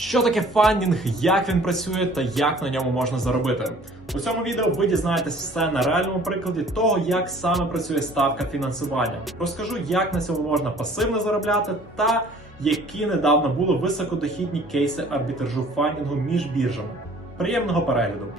Що таке фандінг, як він працює та як на ньому можна заробити? У цьому відео ви дізнаєтесь все на реальному прикладі того, як саме працює ставка фінансування. Розкажу, як на цьому можна пасивно заробляти та які недавно були високодохідні кейси арбітражу фандінгу між біржами. Приємного перегляду!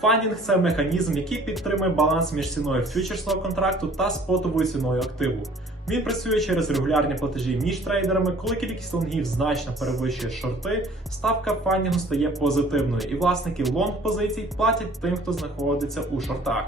Фандінг це механізм, який підтримує баланс між ціною фьючерсного контракту та спотовою ціною активу. Він працює через регулярні платежі між трейдерами. Коли кількість лонгів значно перевищує шорти, ставка фандінгу стає позитивною, і власники лонг позицій платять тим, хто знаходиться у шортах.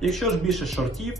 Якщо ж більше шортів,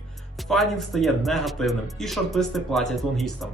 фандінг стає негативним, і шортисти платять лонгістам.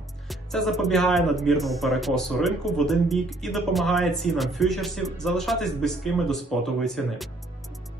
Це запобігає надмірному перекосу ринку в один бік і допомагає цінам фьючерсів залишатись близькими до спотової ціни.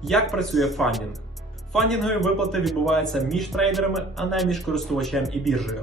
Як працює фандінг? Фандінгові виплати відбуваються між трейдерами, а не між користувачем і біржею.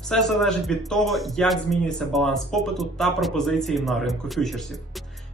Все залежить від того, як змінюється баланс попиту та пропозиції на ринку фьючерсів.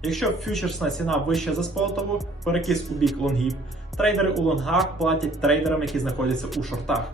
Якщо фьючерсна ціна вища за спотову, перекис у бік лонгів, трейдери у лонгах платять трейдерам, які знаходяться у шортах.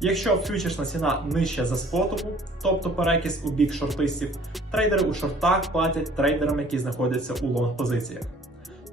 Якщо фьючерсна ціна нижча за спотову, тобто перекис у бік шортистів, трейдери у шортах платять трейдерам, які знаходяться у лонг позиціях.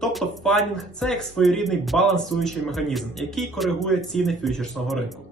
Тобто фандінг це як своєрідний балансуючий механізм, який коригує ціни фьючерсного ринку.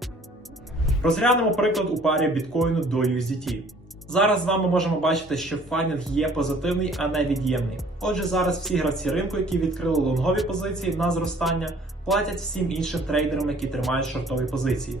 Розглянемо приклад у парі біткоїну до USDT. Зараз з вами можемо бачити, що фандінг є позитивний, а не від'ємний. Отже, зараз всі гравці ринку, які відкрили лонгові позиції на зростання, платять всім іншим трейдерам, які тримають шортові позиції.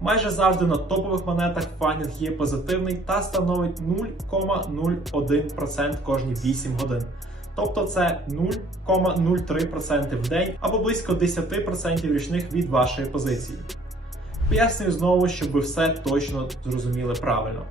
Майже завжди на топових монетах фандінг є позитивний та становить 0,01% кожні 8 годин. Тобто це 0,03% в день або близько 10% річних від вашої позиції. Пояснюю знову, щоб ви все точно зрозуміли правильно.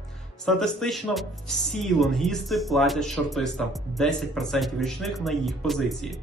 Статистично всі лонгісти платять шортистам 10% річних на їх позиції.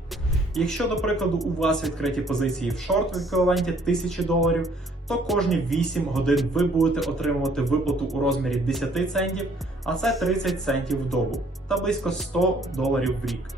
Якщо, до прикладу, у вас відкриті позиції в шорт в еквіваленті 1000 доларів, то кожні 8 годин ви будете отримувати виплату у розмірі 10 центів, а це 30 центів в добу та близько 100 доларів в рік.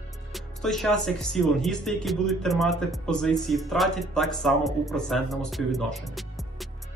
В той час як всі лонгісти, які будуть тримати позиції, втратять так само у процентному співвідношенні.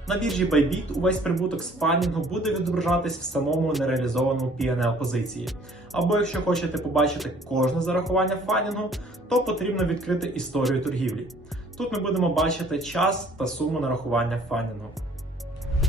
На біржі Bybit увесь прибуток з фандінгу буде відображатись в самому нереалізованому PNL позиції. Або якщо хочете побачити кожне зарахування фандінгу, то потрібно відкрити історію торгівлі. Тут ми будемо бачити час та суму нарахування фандінгу.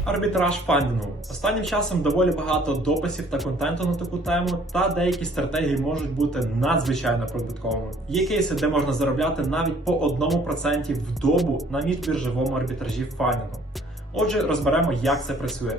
Арбітраж фандінгу. Останнім часом доволі багато дописів та контенту на таку тему, та деякі стратегії можуть бути надзвичайно прибутковими. Є кейси, де можна заробляти навіть по 1% в добу на міжбіржовому арбітражі фандінгу. Отже, розберемо, як це працює.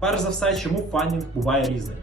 Перш за все, чому фандінг буває різний.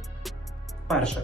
Перше,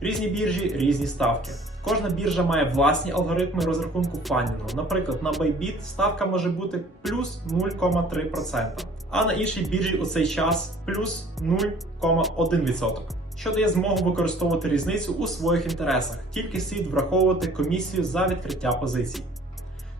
різні біржі, різні ставки. Кожна біржа має власні алгоритми розрахунку фандінгу. Наприклад, на Bybit ставка може бути плюс 0,3%, а на іншій біржі у цей час плюс 0,1%, що дає змогу використовувати різницю у своїх інтересах, тільки слід враховувати комісію за відкриття позицій.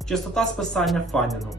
Частота списання фандінгу.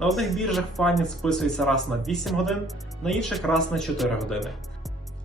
На одних біржах фандінг списується раз на 8 годин, на інших раз на 4 години.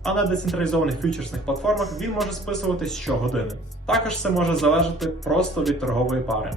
А на децентралізованих фьючерсних платформах він може списуватись щогодини. Також це може залежати просто від торгової пари.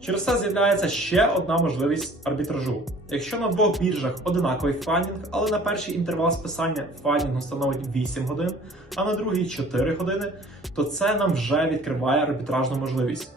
Через це з'являється ще одна можливість арбітражу. Якщо на двох біржах одинаковий фандінг, але на перший інтервал списання фандінгу становить 8 годин, а на другий 4 години, то це нам вже відкриває арбітражну можливість.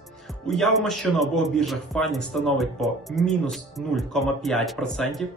Уявимо, що на обох біржах фандінг становить по мінус 0,5%.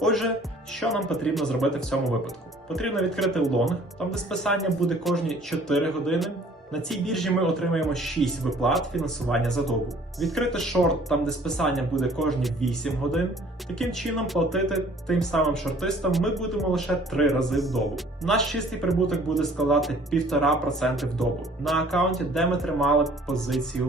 Отже, що нам потрібно зробити в цьому випадку? Потрібно відкрити лонг, там де списання буде кожні 4 години. На цій біржі ми отримаємо 6 виплат фінансування за добу. Відкрити шорт, там де списання буде кожні 8 годин. Таким чином платити тим самим шортистам ми будемо лише 3 рази в добу. Наш чистий прибуток буде складати 1,5% в добу на аккаунті, де ми тримали позицію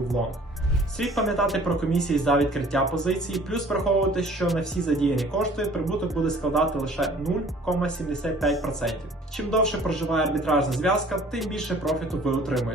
в лонг. Слід пам'ятати про комісії за відкриття позиції, плюс враховувати, що на всі задіяні кошти прибуток буде складати лише 0,75%. Чим довше проживає арбітражна зв'язка, тим більше профіту ви отримуєте.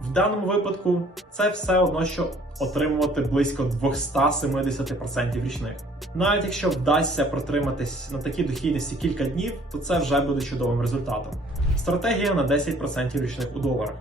В даному випадку це все одно, що отримувати близько 270% річних. Навіть якщо вдасться протриматись на такій дохідності кілька днів, то це вже буде чудовим результатом. Стратегія на 10% річних у доларах.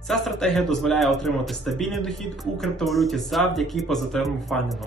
Ця стратегія дозволяє отримати стабільний дохід у криптовалюті завдяки позитивному фандингу.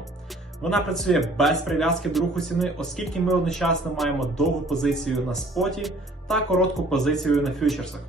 Вона працює без прив'язки до руху ціни, оскільки ми одночасно маємо довгу позицію на споті та коротку позицію на фьючерсах.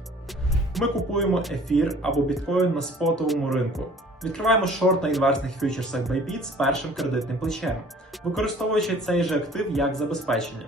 Ми купуємо ефір або біткоін на спотовому ринку. Відкриваємо шорт на інверсних фьючерсах Bybit з першим кредитним плечем, використовуючи цей же актив як забезпечення.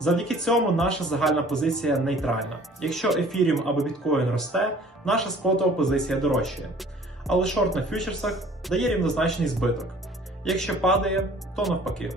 Завдяки цьому наша загальна позиція нейтральна. Якщо ефіріум або біткоін росте, наша спотова позиція дорожчає. Але шорт на фьючерсах дає рівнозначний збиток. Якщо падає, то навпаки.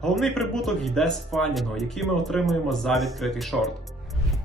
Головний прибуток йде з фалінгу, який ми отримуємо за відкритий шорт.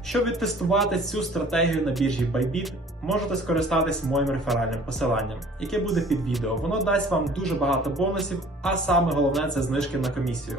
Щоб відтестувати цю стратегію на біржі Bybit, можете скористатись моїм реферальним посиланням, яке буде під відео. Воно дасть вам дуже багато бонусів, а саме головне це знижки на комісію.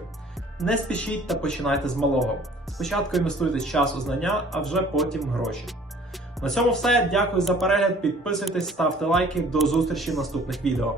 Не спішіть та починайте з малого. Спочатку інвестуйте час у знання, а вже потім гроші. На цьому все. Дякую за перегляд. Підписуйтесь, ставте лайки. До зустрічі в наступних відео.